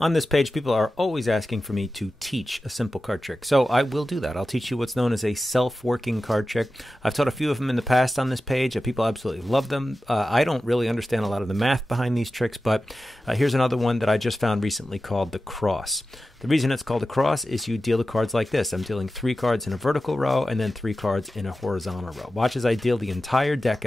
On this page, people are always asking for me to teach a simple card trick. So I will do that. I'll teach you what's known as a self working card trick. I've taught a few of them in the past on this page. People absolutely love them. Uh, I don't really understand a lot of the math behind these tricks, but uh, here's another one that I just found recently called the cross. The reason it's called a cross is you deal the cards like this. I'm dealing three cards in a vertical row and then three cards in a horizontal row. Watch as I deal the entire deck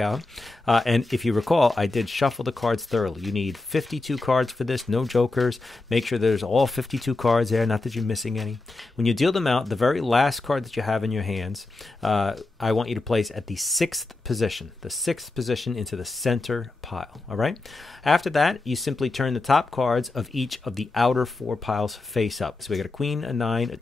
out. Uh, and if you recall, I did shuffle the cards thoroughly. You need 52 cards for this, no jokers. Make sure there's all 52 cards there, not that you're missing any. When you deal them out, the very last card that you have in your hands, uh, I want you to place at the sixth position, the sixth position into the center pile. All right. After that, you simply turn the top cards of each of the outer four piles face up. So we got a queen, a nine, an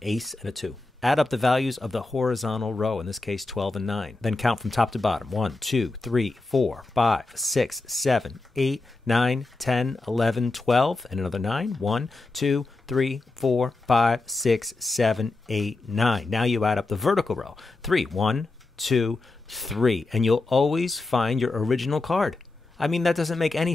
ace, and a two. Add up the values of the horizontal row, in this case 12 and 9. Then count from top to bottom 1, 2, 3, 4, 5, 6, 7, 8, 9, 10, 11, 12, and another 9. 1, 2, 3, 4, 5, 6, 7, 8, 9. Now you add up the vertical row 3, 1, 2, 3. And you'll always find your original card. I mean, that doesn't make any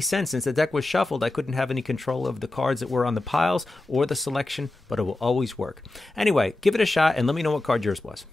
sense. Since the deck was shuffled, I couldn't have any control of the cards that were on the piles or the selection, but it will always work. Anyway, give it a shot and let me know what card yours was.